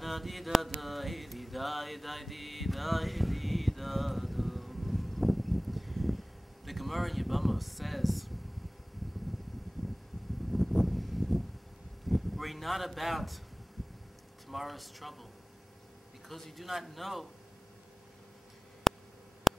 Da da da da dee da da dee da dee da da. The Gemara in Yevamos says, "Worry not about tomorrow's trouble, because you do not know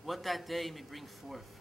what that day may bring forth.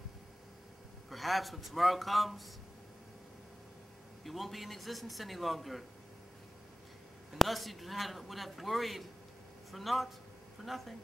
Perhaps when tomorrow comes, you won't be in existence any longer." And thus you would have worried for naught, for nothing.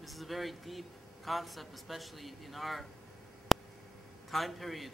This is a very deep concept, especially in our time period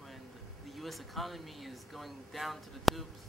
when the U.S. economy is going down to the tubes.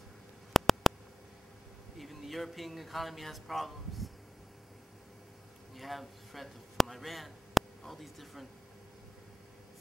Even the European economy has problems. You have threat from Iran, all these different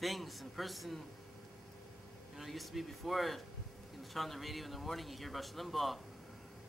things and person you know it used to be before you turn on the radio in the morning you hear Rush Limbaugh.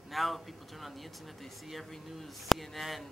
Now people turn on the internet they see every news CNN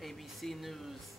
ABC News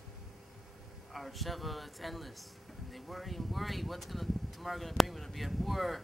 Arutz Sheva it's endless. And they worry and worry what's gonna tomorrow gonna bring we're gonna be at war.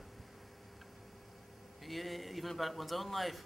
Even about one's own life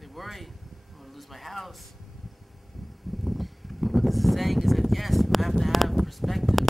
they worry I'm gonna lose my house. But what this is saying is that yes you have to have perspective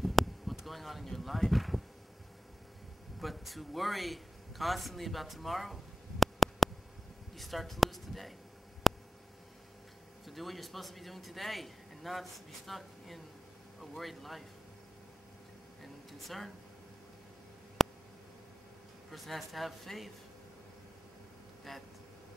going on in your life. But to worry constantly about tomorrow, you start to lose today. To do what you're supposed to be doing today and not be stuck in a worried life and concern. A person has to have faith that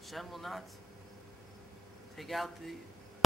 Shem will not take out the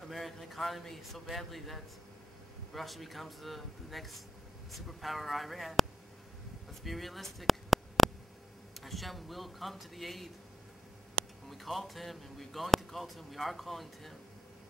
American economy so badly that Russia becomes the, the next superpower Iran. Let's be realistic. Hashem will come to the aid. When we call to Him, and we're going to call to Him, we are calling to Him.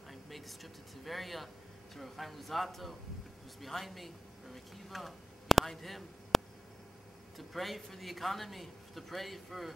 I made this trip to Tiberia, to Rav Chaim Luzzatto, who's behind me, Rav Akiva, behind him, to pray for the economy, to pray for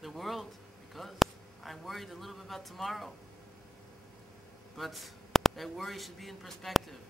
the world, because I'm worried a little bit about tomorrow. But that worry should be in perspective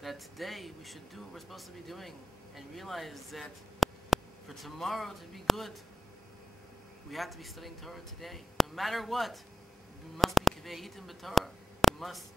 that today we should do what we're supposed to be doing and realize that for tomorrow to be good, we have to be studying Torah today. No matter what, we must be kiveitim b'Torah. We must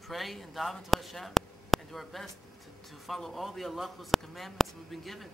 pray and daven to Hashem and do our best to, to follow all the halachos, the commandments that we've been given.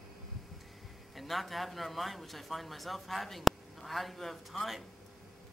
And not to have in our mind, which I find myself having, you know, how do you have time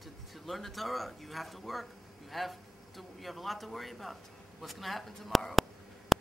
to, to learn the Torah? You have to work. You have to, you have a lot to worry about. What's going to happen tomorrow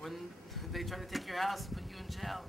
when they try to take your house put you in jail?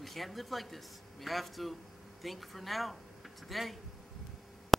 We can't live like this. We have to think for now, today.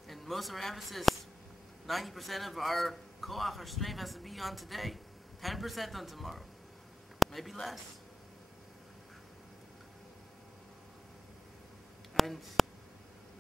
And most of our emphasis, 90% of our koach, our strength has to be on today. 10% on tomorrow. Maybe less. And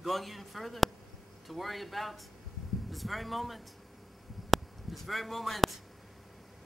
going even further, to worry about this very moment this very moment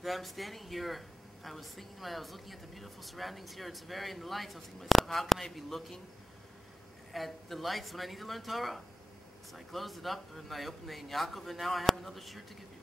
that I'm standing here, I was thinking, I was looking at the beautiful surroundings here. It's very in the lights. I was thinking to myself, how can I be looking at the lights when I need to learn Torah? So I closed it up and I opened the Ein Yaakov, and now I have another shirt to give you.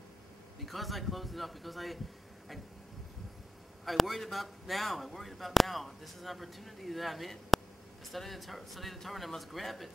Because I closed it up, because I, I, I worried about now. I worried about now. This is an opportunity that I'm in. I study the Torah, study the Torah, and I must grab it.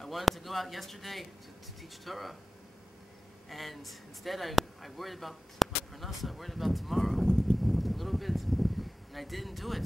I wanted to go out yesterday to, to teach Torah. And instead, I, I worried about my parnassa, I worried about tomorrow and I didn't do it.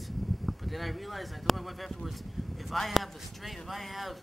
But then I realized, I told my wife afterwards, if I have the strength, if I have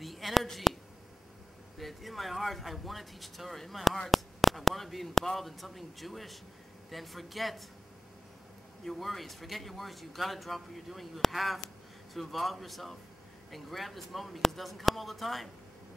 the energy that in my heart I want to teach Torah, in my heart I want to be involved in something Jewish, then forget your worries. Forget your worries. You've got to drop what you're doing. You have to involve yourself and grab this moment because it doesn't come all the time.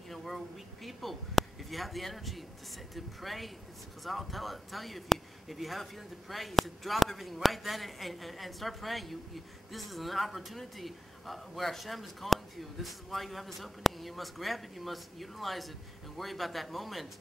You know, we're weak people if you have the energy to say, to pray, because I'll tell tell you if you if you have a feeling to pray, you should drop everything right then and, and, and start praying. You, you this is an opportunity uh, where Hashem is calling to you. This is why you have this opening. You must grab it. You must utilize it and worry about that moment,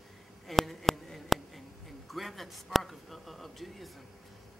and and, and, and, and, grab that spark of, of, of Judaism,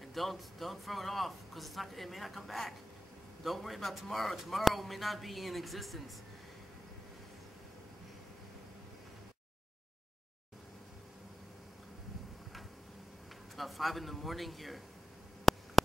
and don't don't throw it off because it may not come back. Don't worry about tomorrow. Tomorrow may not be in existence. About 5 in the morning here.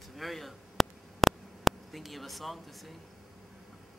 Tiberia, thinking of a song to sing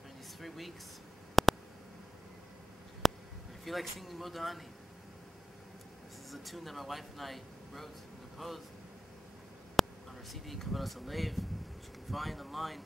during these three weeks. I feel like singing Modani. This is a tune that my wife and I wrote and composed on our CD, Kavanos Alev, which you can find online.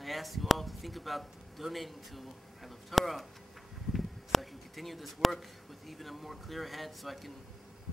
And I ask you all to think about donating to I Love Torah continue this work with even a more clear head so I can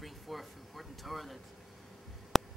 bring forth important Torah that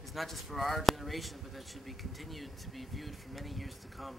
is not just for our generation but that should be continued to be viewed for many years to come.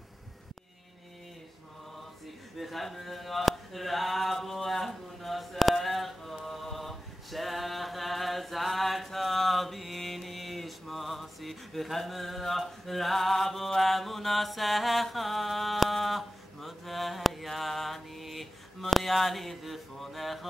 מודיעני דפונך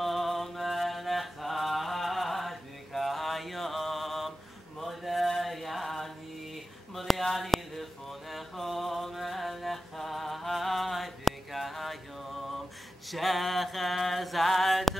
מלך וכיום מודיעני מודיעני לפונך מלך וכיום שחזרת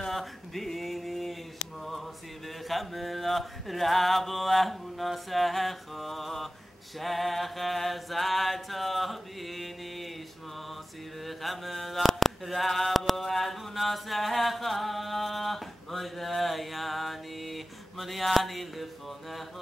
בי נשמוסי בחמלה רבו אמונתך שחזרת בי נשמוסי בחמלה אמונתך מודיעני מודיעני לפונך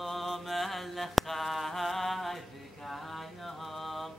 מלך חי וכיום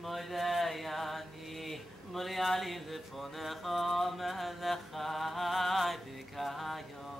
מודיעני מודיעני לפונך מלך חי וכיום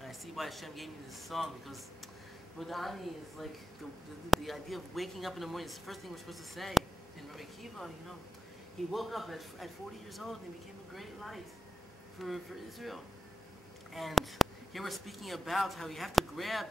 And I see why Hashem gave me this song because Modani is like the, the, the idea of waking up in the morning. It's the first thing we're supposed to say. And Rabbi Kiva, you know, he woke up at, at 40 years old and became a great light for, for Israel. And here we're speaking about how you have to grab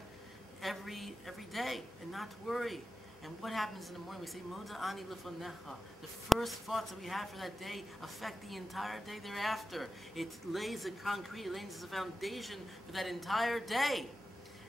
every every day and not worry. And what happens in the morning? We say, Moda ani lefonecha. The first thoughts that we have for that day affect the entire day thereafter. It lays a concrete, it lays a foundation for that entire day.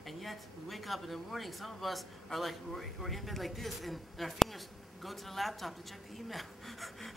And yet, we wake up in the morning, some of us are like, we're, we're in bed like this, and our fingers go to the laptop to check the email.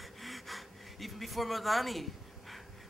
Even before Modani,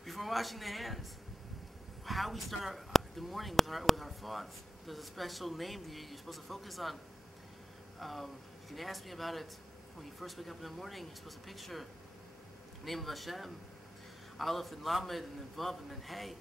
before washing the hands. How we start the morning with our, with our thoughts. There's a special name that you're supposed to focus on. Um, you can ask me about it when you first wake up in the morning. You're supposed to picture name of Hashem, Aleph and Lamed and then Vav and then Hey,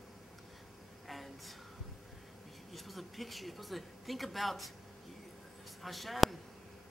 and you're supposed to picture. You're supposed to think about Hashem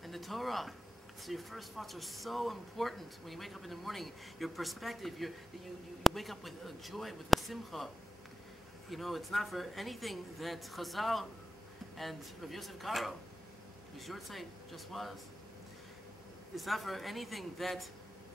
and the Torah. So your first thoughts are so important when you wake up in the morning. Your perspective, your, you, you, wake up with a joy, with a simcha. You know, it's not for anything that Chazal and Rav Yosef Karo, whose Yortzeit just was, it's not for anything that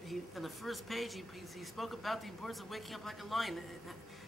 he, on the first page, he, he spoke about the importance of waking up like a lion.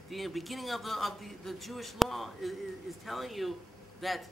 The beginning of the, of the, the Jewish law is, is telling you that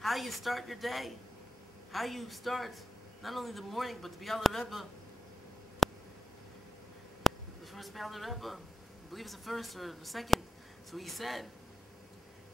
how you start your day, how you start not only the morning, but the Biala Rebbe, the first Biala Rebbe, I believe it's the first or the second. So he said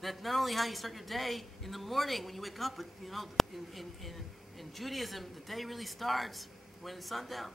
that not only how you start your day in the morning when you wake up, but you know, in, in, in, in Judaism, the day really starts when it's sundown,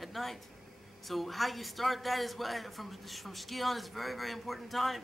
at night. So how you start that is what, from from Shkia is very very important time.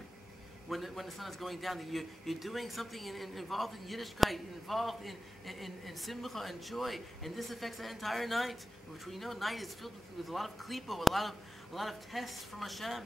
When when the sun is going down, you're, you're doing something in, in, involved in Yiddishkeit, involved in, in, in simcha and joy, and this affects the entire night, which we know night is filled with, with a lot of klipa, a lot of a lot of tests from Hashem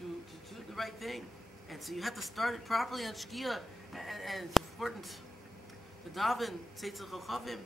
to, to do the right thing. And so you have to start it properly on Shkia, and, and it's important. The daven, Tzeis HaKochavim,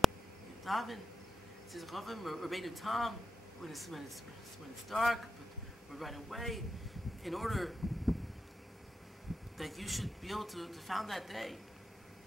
daven, Tzeis HaKochavim, Rabbeinu Tam, when it's, when it's, when it's dark, but right away, in order that you should be able to, to found that day.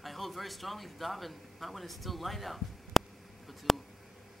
I hold very strongly to daven, not when it's still light out, but to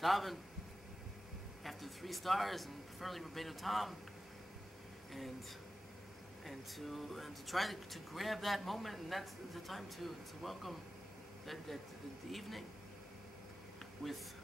daven after three stars and preferably Rabbeinu Tom, and and to and to try to, to grab that moment, and that's the time to, to welcome that, that the, the evening with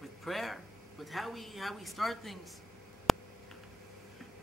with prayer, with how we how we start things.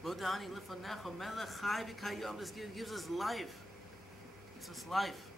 Modani lifanecha melech chai v'kayom. This gives us life. Gives us life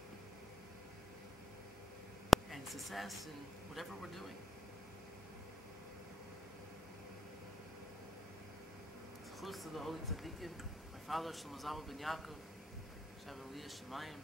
and success in whatever we're doing. Close to the holy tzaddikim, my father Shlomo Zalman ben Yaakov, Shavim Shemayim.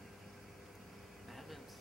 happens.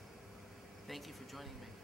Thank you for joining me.